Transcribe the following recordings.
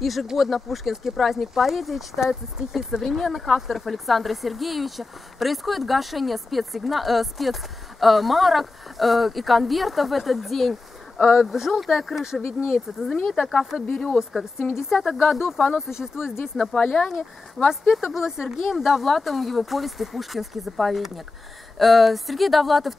ежегодно Пушкинский праздник поэзии, читаются стихи современных авторов Александра Сергеевича, происходит гашение спецсигна... э, спецмарок э, и конвертов в этот день. Э, Желтая крыша виднеется. Это знаменитое кафе «Березка». С 70-х годов оно существует здесь, на поляне. Воспето было Сергеем Довлатовым в его повести «Пушкинский заповедник». Э, Сергей Довлатов в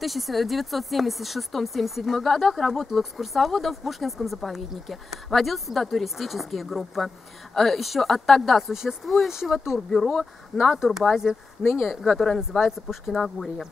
1976-77 годах работал экскурсоводом в Пушкинском заповеднике. Водил сюда туристические группы. Э, Еще от тогда существующего турбюро на турбазе, ныне, которая называется Пушкиногорье.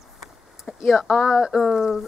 И, а э,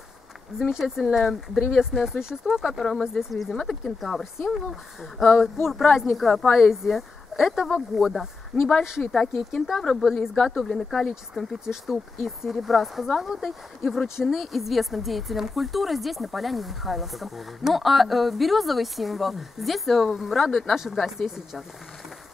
замечательное древесное существо, которое мы здесь видим, это кентавр, символ э, праздника поэзии этого года. Небольшие такие кентавры были изготовлены количеством пяти штук из серебра с позолотой и вручены известным деятелям культуры здесь, на поляне Михайловском. Ну а э, березовый символ здесь э, радует наших гостей сейчас.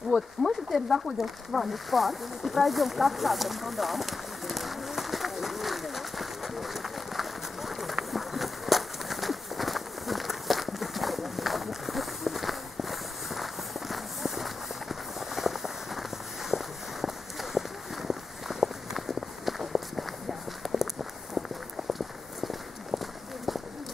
Вот, мы теперь заходим с вами в парк и пройдем к каскадным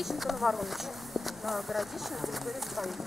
Агещенко на Ворониче, на городище на территории заповедника.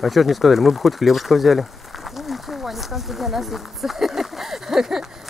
А что ж не сказали? Мы бы хоть хлебушка взяли. Ничего, они конце дня насытятся.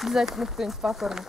Обязательно кто-нибудь покормит.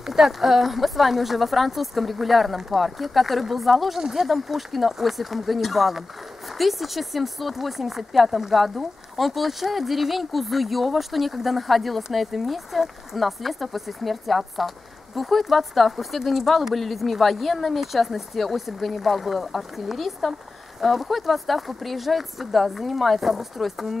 Итак, э, мы с вами уже во французском регулярном парке, который был заложен дедом Пушкина Осипом Ганнибалом. В 1785 году он получает деревеньку Зуева, что некогда находилась на этом месте, в наследство после смерти отца. Выходит в отставку. Все Ганнибалы были людьми военными, в частности, Осип Ганнибал был артиллеристом. Э, Выходит в отставку, приезжает сюда, занимается обустройством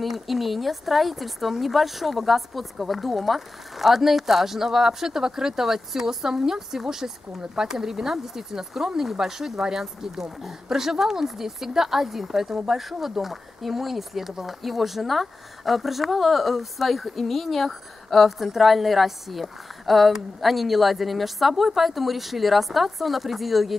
име- имения, строительством небольшого господского дома, одноэтажного, обшитого крытого тесом. В нем всего шесть комнат. По тем временам действительно скромный небольшой дворянский дом. Проживал он здесь всегда один, поэтому большого дома ему и не следовало. Его жена э, проживала э, в своих имениях в центральной России. Э, Они не ладили между собой, поэтому решили расстаться. Он определил ей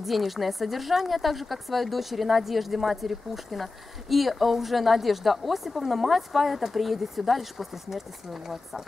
денежное содержание, так же как своей дочери Надежде, матери Пушкина. И э, уже Надежда Осиповна, мать поэта, приедет сюда лишь после смерти своего отца.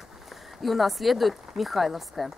И унаследует Михайловская.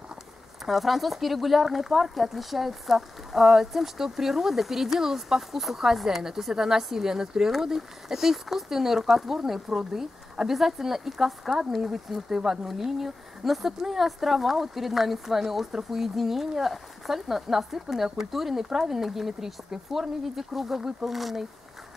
Э, Французские регулярные парки отличаются э, тем, что природа переделалась по вкусу хозяина. То есть это насилие над природой, это искусственные рукотворные пруды, обязательно и каскадные, и вытянутые в одну линию, насыпные острова, вот перед нами с вами остров уединения, абсолютно насыпанный, окультуренный, правильной геометрической форме в виде круга выполненный.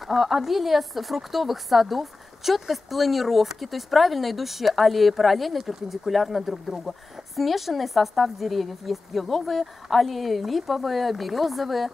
А, Обилие фруктовых садов, четкость планировки, то есть правильно идущие аллеи параллельно, перпендикулярно друг другу. Смешанный состав деревьев. Есть еловые аллеи, липовые, березовые.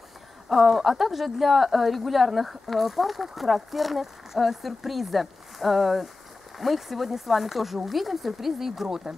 А а также для э, регулярных э, парков характерны э, сюрпризы. Мы их сегодня с вами тоже увидим, сюрпризы и гроты.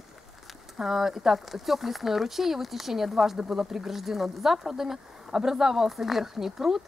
А, Итак, тек лесной ручей, его течение дважды было преграждено запрудами, образовался верхний пруд.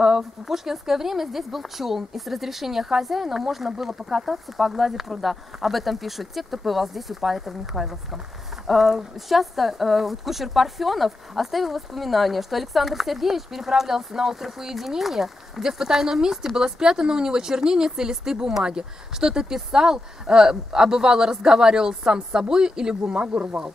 А, В пушкинское время здесь был челн, и с разрешения хозяина можно было покататься по глади пруда. Об этом пишут те, кто бывал здесь у поэта в Михайловском. А, Часто вот кучер Парфенов оставил воспоминание, что Александр Сергеевич переправлялся на остров Уединения, где в потайном месте было спрятано у него чернильница и листы бумаги. Что-то писал, а бывало разговаривал сам с собой или бумагу рвал.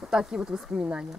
Вот такие вот воспоминания.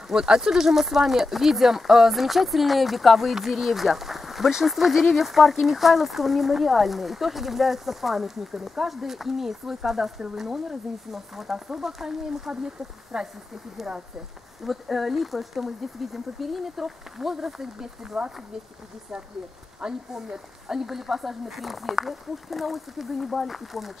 Вот отсюда же мы с вами видим э, замечательные вековые деревья. Большинство деревьев в парке Михайловского мемориальные и тоже являются памятниками. Каждый имеет свой кадастровый номер и занесено в свод особо охраняемых объектов Российской Федерации. И вот э, липы, что мы здесь видим по периметру, возраст их 220-250 лет. Они помнят, они были посажены при деде Пушкина Осипе Ганнибале и помнят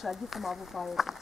шаги самого поэта.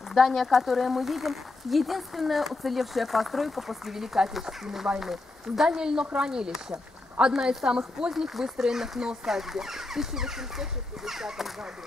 Здание, которое мы видим, единственная уцелевшая постройка после Великой Отечественной войны. Здание льнохранилища. Одна из самых поздних, выстроенных на усадьбе в 1860 году.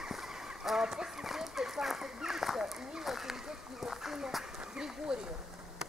А, После смерти Александра Сергеевича имение перейдет к его сыну Григорию.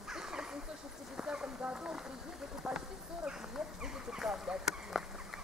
В 1860 году он приедет и почти 40 лет будет управлять им.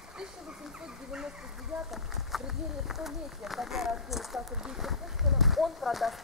В 1899 в преддверии столетия, когда рождения Александра Сергеевича Пушкина, он продаст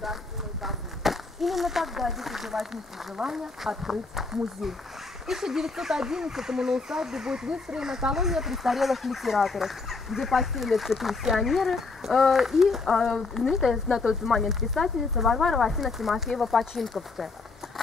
государственную казну. Именно тогда дети возникли желание открыть музей. В 1911 на усадьбе будет выстроена колония престарелых литераторов, где поселятся пенсионеры э, и э, знаменитая на тот момент писательница Варвара Васильевна Тимофеева-Починковская.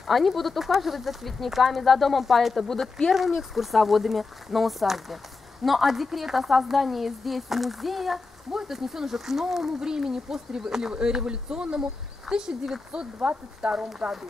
Они будут ухаживать за цветниками, за домом поэта, будут первыми экскурсоводами на усадьбе. Но а декрет о создании здесь музея будет отнесен уже к новому времени, постреволюционному, в 1922 году.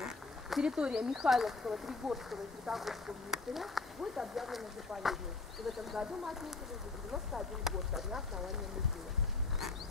Территория Михайловского, Тригорского и Петрогорского монастыря будет объявлена заповедной. И в этом году мы отметили уже 91 год со дня основания музея.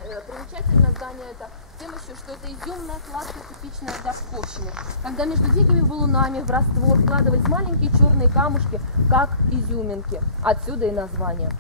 Э, примечательно здание это тем еще, что это изюмная кладка типичная досковщины, когда между дикими валунами в раствор вкладывались маленькие черные камушки, как изюминки. Отсюда и название.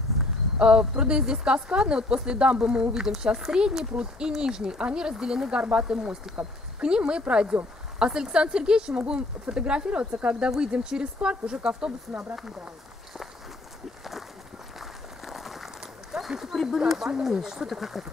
Э, Пруды здесь каскадные, вот после дамбы мы увидим сейчас средний пруд и нижний, они разделены горбатым мостиком. К ним мы и пройдем. А с Александром Сергеевичем мы будем фотографироваться, когда выйдем через парк уже к автобусу на обратной дороге. Это прибылительный, что-то какая-то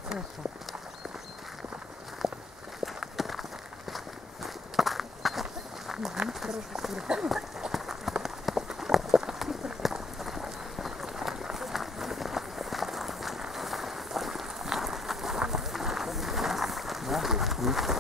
Mm-hmm.